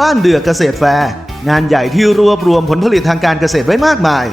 บ้านเดือเกษตรแฟร์งานใหญ่ที่รวบรวมผลผลิตทางการเกษตรไว้มากมาย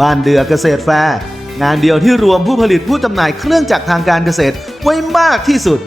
บ้านเดือเกษตรแฟร์งานเดียวที่รวมผู้ผลิตผู้จำหน่ายเครื่องจักรทางการเกษตรไว้มากที่สุด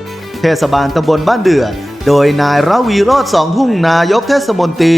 เทศบาลตำบลบ้านเดือ โดยนายระวีโรธสองทุ่งนายกเทศมนตรี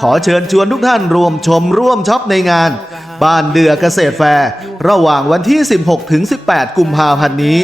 ขอเชิญชวนทุกท่านรวมชมร่วมช็อปในงาน บ้านเดือเกษตรแฟร์ระหว่างวันที่ 16ถึง18 กุมภาพันธ์นี้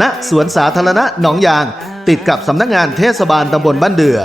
ณสวนสาธารณะหนองยาง ติดกับสำนักงานเทศบาลตำบลบ้านเดือ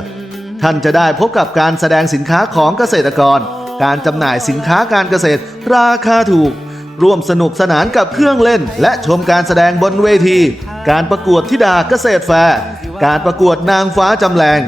ท่านจะได้พบกับการแสดงสินค้าของเกษตรกร การจำหน่ายสินค้าการเกษตร ราคาถูก ร่วมสนุกสนานกับเครื่องเล่น และชมการแสดงบนเวที การประกวดธิดาเกษตรแฟร์การประกวดนางฟ้าจำแรง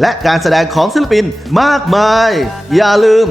และการแสดงของศิลปินมากมาย อย่าลืม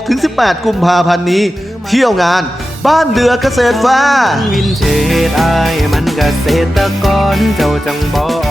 16-18 กุมภาพันธ์นี้ เที่ยวงานบ้านเดือเกษตรแฟร์วินเทจอายมันเกษตรกรเจ้าจังบอ